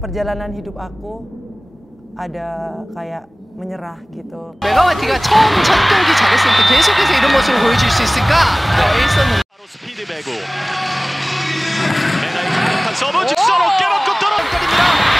perjalanan hidup aku ada kayak menyerah gitu. 메가와티가 처음 첫 경기 잘했을 때 계속해서 이런 모습을 보여줄 수 있을까 했었는데 바로 스피드 배구 메가의 강력한 서브 직선 어깨 맞고 떨어뜨립니다 아 브로큰입니다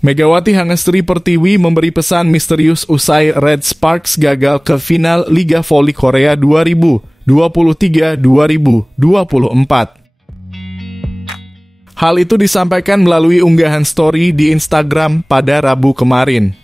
Megawati Hangestri Pertiwi memberi pesan misterius usai Red Sparks gagal ke final Liga Voli Korea 2023-2024. Hal itu disampaikan melalui unggahan story di Instagram pada Rabu kemarin.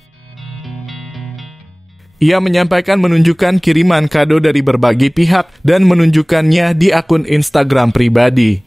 Ia menyampaikan menunjukkan kiriman kado dari berbagai pihak dan menunjukkannya di akun Instagram pribadi.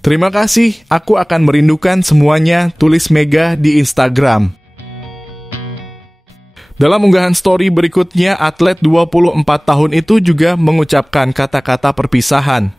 Terima kasih, aku akan merindukan semuanya, tulis Mega di Instagram. Dalam unggahan story berikutnya, atlet 24 tahun itu juga mengucapkan kata-kata perpisahan.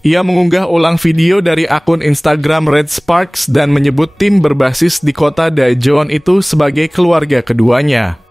Ia mengunggah ulang video dari akun Instagram Red Sparks dan menyebut tim berbasis di kota Daejeon itu sebagai keluarga keduanya.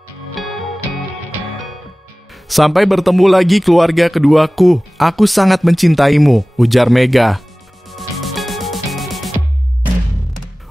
Sampai bertemu lagi keluarga keduaku, aku sangat mencintaimu, ujar Mega.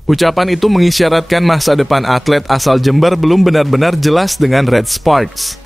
Ucapan itu mengisyaratkan masa depan atlet asal Jember belum benar-benar jelas dengan Red Sparks.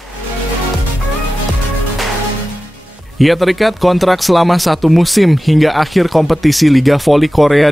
Ia terikat kontrak selama satu musim hingga akhir kompetisi Liga Voli Korea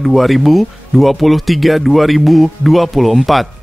2023-2024.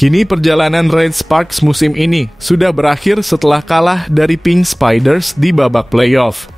Kini perjalanan Red Sparks musim ini sudah berakhir setelah kalah dari Pink Spiders di babak playoff.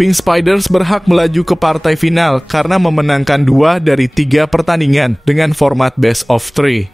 Pink Spiders berhak melaju ke partai final karena memenangkan dua dari tiga pertandingan dengan format best of three.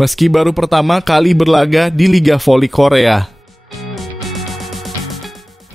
Meski baru pertama kali berlaga di Liga Voli Korea.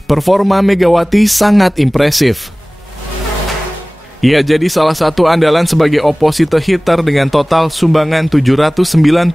Performa Megawati sangat impresif. Ia jadi salah satu andalan sebagai opposite hitter dengan total sumbangan 797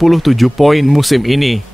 poin musim ini.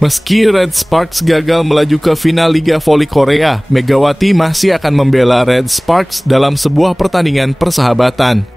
Meski Red Sparks gagal melaju ke final Liga Voli Korea, Megawati masih akan membela Red Sparks dalam sebuah pertandingan persahabatan.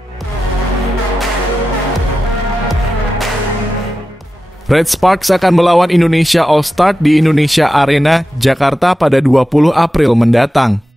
Red Sparks akan melawan Indonesia All Star di Indonesia Arena, Jakarta pada 20 April mendatang.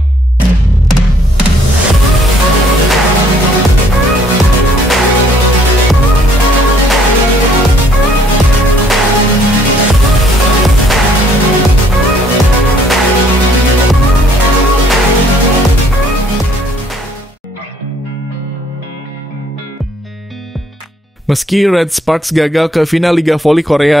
Meski Red Sparks gagal ke final Liga Voli Korea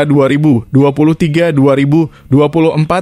2023-2024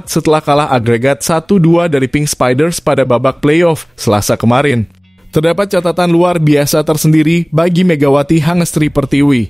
setelah kalah agregat 1-2 dari Pink Spiders pada babak playoff Selasa kemarin. Terdapat catatan luar biasa tersendiri bagi Megawati Hangestri Pertiwi.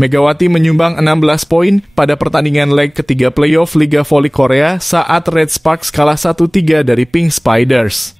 Megawati menyumbang 16 poin pada pertandingan leg ketiga playoff Liga Voli Korea saat Red Sparks kalah 1-3 dari Pink Spiders.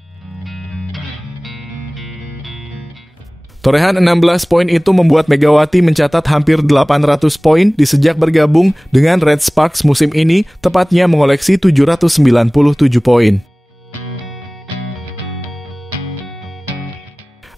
Torehan 16 poin itu membuat Megawati mencatat hampir 800 poin di sejak bergabung dengan Red Sparks musim ini, tepatnya mengoleksi 797 poin.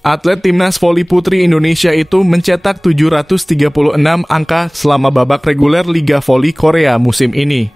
Atlet timnas voli putri Indonesia itu mencetak 736 angka selama babak reguler Liga Voli Korea musim ini.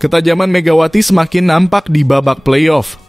Ketajaman Megawati semakin nampak di babak playoff.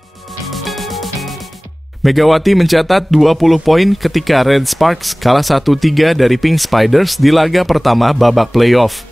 Megawati mencatat 20 poin ketika Red Sparks kalah 1-3 dari Pink Spiders di laga pertama babak playoff.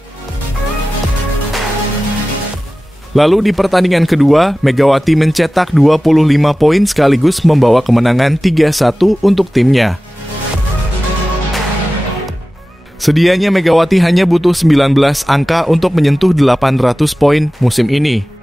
Lalu di pertandingan kedua, Megawati mencetak 25 poin sekaligus membawa kemenangan 3-1 untuk timnya. Sedianya Megawati hanya butuh 19 angka untuk menyentuh 800 poin musim ini.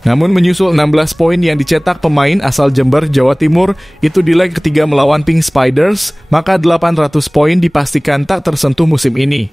Namun menyusul 16 poin yang dicetak pemain asal Jember, Jawa Timur itu di leg ketiga melawan Pink Spiders, maka 800 poin dipastikan tak tersentuh musim ini.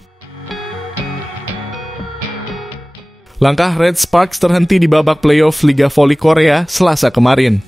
Langkah Red Sparks terhenti di babak playoff Liga Voli Korea selasa kemarin.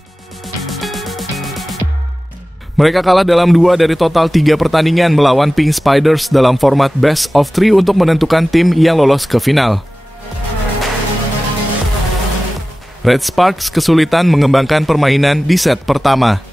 Mereka kalah dalam dua dari total tiga pertandingan melawan Pink Spiders dalam format best of three untuk menentukan tim yang lolos ke final. Red Sparks kesulitan mengembangkan permainan di set pertama.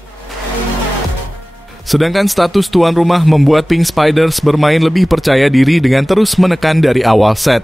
Sedangkan status tuan rumah membuat Pink Spiders bermain lebih percaya diri dengan terus menekan dari awal set.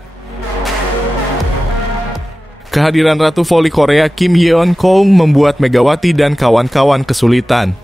Kehadiran Ratu Voli Korea Kim Yeon Kong membuat Megawati dan kawan-kawan kesulitan.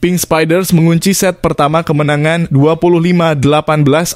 Pink Spiders mengunci set pertama kemenangan 25-18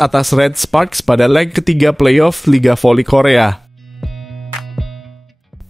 atas Red Sparks pada leg ketiga playoff Liga Voli Korea.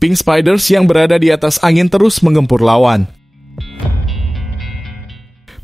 Pink Spiders yang berada di atas angin terus menggempur lawan.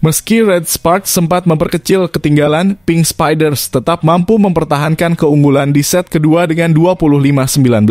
Meski Red Sparks sempat memperkecil ketinggalan, Pink Spiders tetap mampu mempertahankan keunggulan di set kedua dengan 25-19.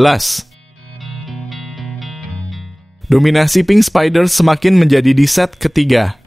Dominasi Pink Spiders semakin menjadi di set ketiga.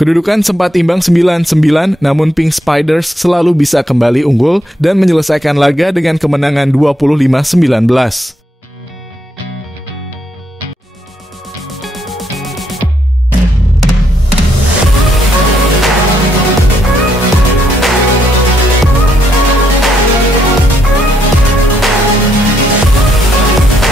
Kedudukan sempat imbang 9-9, namun Pink Spiders selalu bisa kembali unggul dan menyelesaikan laga dengan kemenangan 25-19.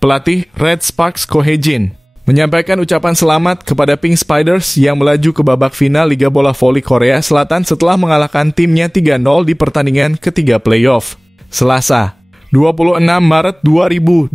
Pelatih Red Sparks Kohejin menyampaikan ucapan selamat kepada Pink Spiders yang melaju ke babak final Liga Bola Voli Korea Selatan setelah mengalahkan timnya 3-0 di pertandingan ketiga playoff. Selasa, 26 Maret 2024.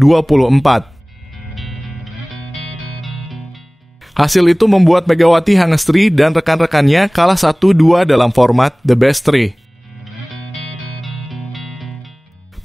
Hasil itu membuat Megawati Hangestri dan rekan-rekannya kalah 1-2 dalam format The Best Three.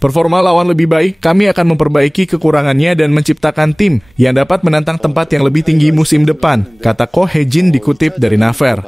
Performa lawan lebih baik, kami akan memperbaiki kekurangannya dan menciptakan tim yang dapat menantang tempat yang lebih tinggi musim depan, kata Ko Hejin dikutip dari Naver.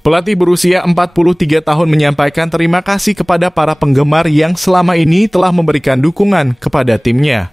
Pelatih berusia 43 tahun menyampaikan terima kasih kepada para penggemar yang selama ini telah memberikan dukungan kepada timnya.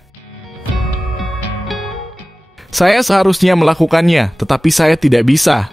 Saya seharusnya melakukannya, tetapi saya tidak bisa.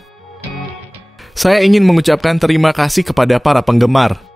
Saya ingin mengucapkan terima kasih kepada para penggemar.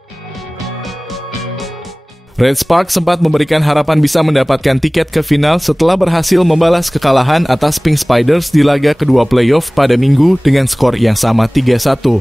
Red Spark sempat memberikan harapan bisa mendapatkan tiket ke final setelah berhasil membalas kekalahan atas Pink Spiders di laga kedua playoff pada minggu dengan skor yang sama 3-1.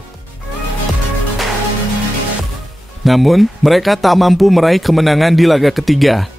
Namun, mereka tak mampu meraih kemenangan di laga ketiga.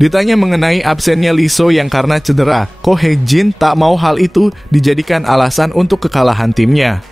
Ditanya mengenai absennya Liso yang karena cedera, Ko Jin tak mau hal itu dijadikan alasan untuk kekalahan timnya.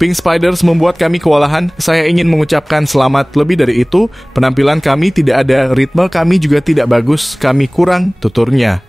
Pink Spiders membuat kami kewalahan. Saya ingin mengucapkan selamat. Lebih dari itu, penampilan kami tidak ada ritme, kami juga tidak bagus, kami kurang, tuturnya.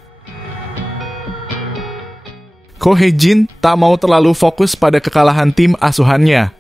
Ko Jin tak mau terlalu fokus pada kekalahan tim asuhannya.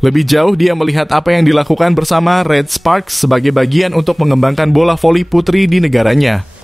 Lebih jauh, dia melihat apa yang dilakukan bersama Red Sparks sebagai bagian untuk mengembangkan bola voli putri di negaranya.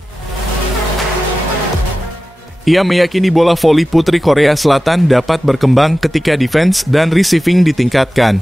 Ia meyakini bola voli putri Korea Selatan dapat berkembang ketika defense dan receiving ditingkatkan.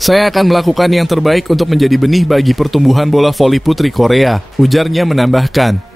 Saya akan melakukan yang terbaik untuk menjadi benih bagi pertumbuhan bola voli putri Korea, ujarnya menambahkan.